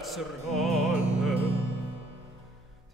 Erzerrolle.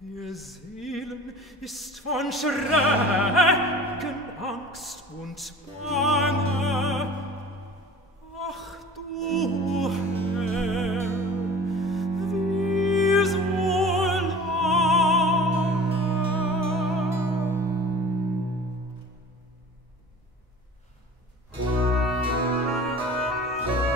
Die Seelen ist von Schrecken, Angst und Bangen,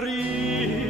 marina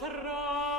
potrà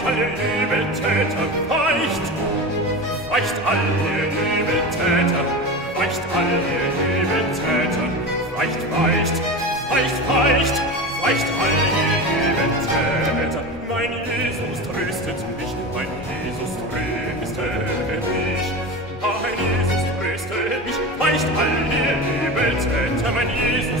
reicht all die Liebenzentren, Jesus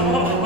Oh.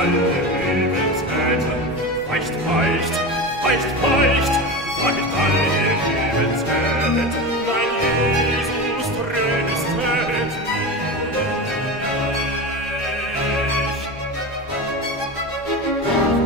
alle Lebensräte. Weicht, weicht, weicht, weicht, weicht alle Lebensräte. Dein Jesus tröstet mich.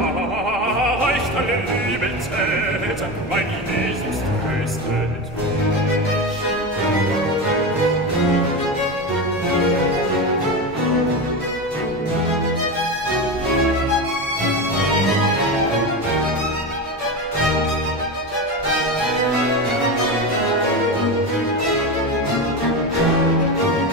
Ah, weicht alle Lebensräte. Mein Jesus tröstet